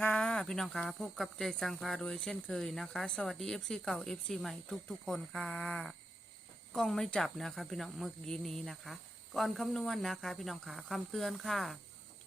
ค่ะ พี่น้องคะพบกับใจสังพาโดยเช่นเคยนะคะ สวัสดี FC เก่า FC ใหม่ทุกๆคนค่ะ กล้องไม่จับนะคะ พี่น้องเมื่อกี้นี้นะคะ ก่อนคำนวณนะคะ พี่น้องคะคำเตือนค่ะ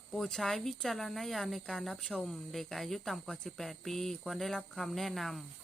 โปรดใช้วิจารณญาณในการรับชม เด็กอายุต่ำกว่า 18 ปี ควรได้รับคำแนะน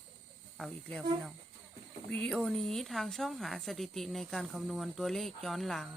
ำเอาอีกแล้วพี่น้อง วิดีโอนี้ทางช่องหาสถิติในการคำนวณตัวเลขย้อนหลัง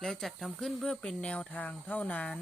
และจัดทำขึ้นเพื่อเป็นแนวทางเท่านั้น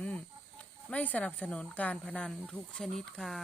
ไม่สนับสนุนการพนันทุกชนิดค่ะ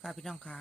ค่ะพี่น้องคะ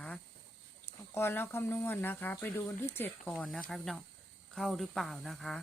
ก่อนแล้วคำนวณนะคะ ไปดูวันที่เจ็ดก่อนนะคะพี่น้องเข้าหรือเปล่านะคะ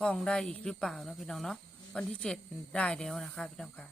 กล้องได้อีกหรือเปล่านะพี่น้องเนาะวันที่เจ็ดได้แล้วนะคะพี่น้องค่ะ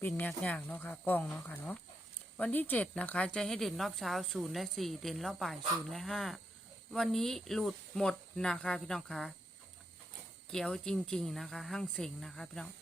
ปิ่นยากๆเนาะค่ะกล้องเนาะค่ะเนาะวันที่เจ็ดนะคะจะให้เด่นรอบเช้าศูนย์และสี่เด่นรอบบ่ายศูนย์และห้าวันนี้หลุดหมดนะคะพี่น้องคะเกี่ยวจริง ๆ นะคะห้างเสงนะคะพี่น้อง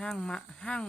ห้างมาห้าง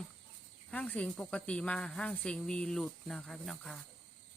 ห้างเสียงปกติมาห้างเสียงวีหลุดนะคะพี่น้องคะ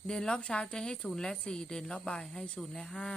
เดินรอบเช้าจะให้ศูนย์และสี่เดินรอบบ่ายให้ศูนย์และห้า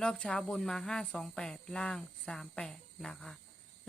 รอบเช้าบนมาห้าสองแปดล่างสามแปดนะคะ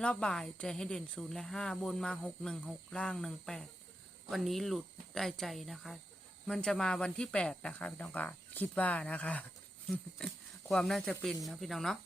รอบบ่ายจะให้เด่นศูนย์และห้าบนมาหกหนึ่งหกล่างหนึ่งแปดวันนี้หลุดได้ใจนะคะ มันจะมาวันที่แปดนะคะพี่น้องคะคิดว่านะคะ ความน่าจะเป็นนะพี่น้องเนาะ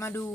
มาดู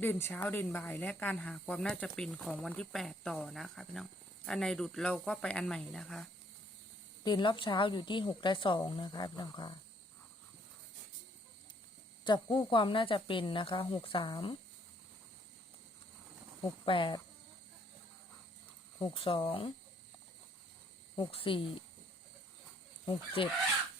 เด่นเช้าเด่นบ่าย และการหาความน่าจะเป็นของวันที่แปดต่อนะคะพี่น้อง อันไหนดุดเราก็ไปอันใหม่นะคะ เด่นรอบเช้าอยู่ที่หกและสองนะคะพี่น้องค่ะ จับคู่ความน่าจะเป็นนะคะหกสามหกแปดหกสองหกสี่หกเจ็ด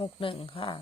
หกหนึ่งค่ะ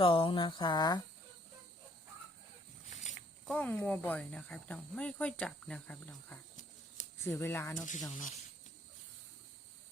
สองนะคะ กล้องมัวบ่อยนะคะพี่น้องไม่ค่อยจับนะคะพี่น้องค่ะเสียเวลาเนาะพี่น้องเนาะ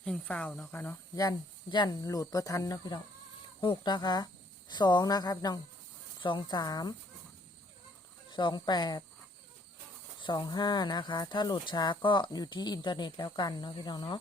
เฮงฟาวเนาะค่ะเนาะยันยันหลุดประทันเนาะพี่น้องหกนะคะสองนะคะพี่น้องสองสามสองแปดสองห้านะคะ ถ้าหลุดช้าก็อยู่ที่อินเทอร์เน็ตแล้วกันเนาะพี่น้องเนาะ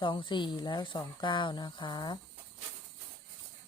สองสี่แล้วสองเก้านะคะ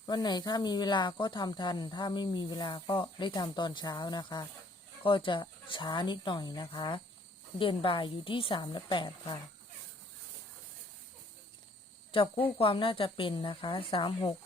วันไหนถ้ามีเวลาก็ทำทัน ถ้าไม่มีเวลาก็ได้ทำตอนเช้านะคะ ก็จะช้านิดหน่อยนะคะ เดือนบ่ายอยู่ที่สามและแปดค่ะ จับคู่ความน่าจะเป็นนะคะสามหก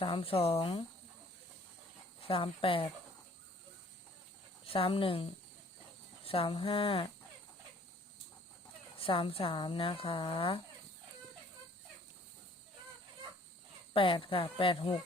สามสองสามแปดสามหนึ่งสามห้าสามสามนะคะแปดค่ะแปดหก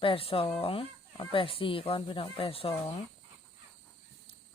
แปดสอง เอาแปดสี่ก่อนพี่น้องแปดสอง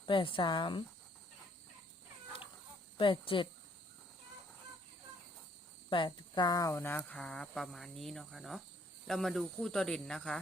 แปดสามแปดเจ็ดแปดเก้านะคะ ประมาณนี้เนาะค่ะเนาะเรามาดูคู่ตัวเด่นนะคะ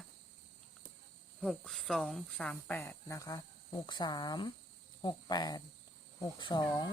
หกสองสามแปดนะคะหกสามหกแปดหกสอง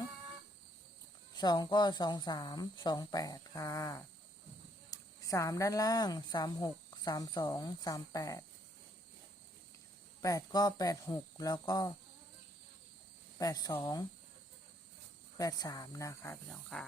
สองก็สองสามสองแปดค่ะสามด้านล่างสามหกสามสองสามแปด แปดก็แปดหกแล้วก็แปดสองแปดสามนะคะพี่น้องค่ะ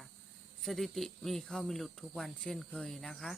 สถิติมีเข้ามีหลุดทุกวันเช่นเคยนะคะ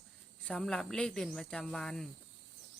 สำหรับเลขเด่นประจำวัน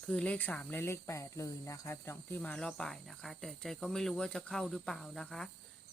คือเลขสามและเลขแปดเลยนะคะพี่น้องที่มารอบบ่ายนะคะ แต่ใจก็ไม่รู้ว่าจะเข้าหรือเปล่านะคะ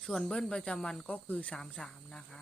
ส่วนเบิ้ลประจำวันก็คือสามสามนะคะ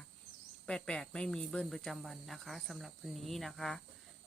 แปดแปดไม่มีเบิ้ลประจำวันนะคะสำหรับวันนี้นะคะ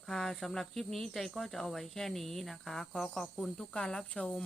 ค่ะสำหรับคลิปนี้ใจก็จะเอาไว้แค่นี้นะคะ ขอขอบคุณทุกการรับชม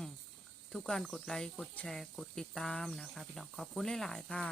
ทุกการกดไลค์ กดแชร์ กดติดตามนะคะ พี่น้องขอบคุณหลายๆค่ะ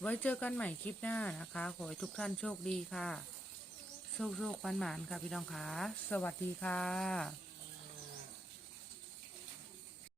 ไว้เจอกันใหม่คลิปหน้านะคะ ขอให้ทุกท่านโชคดีค่ะ โชคโชคปันหมานค่ะพี่น้องค่ะ สวัสดีค่ะ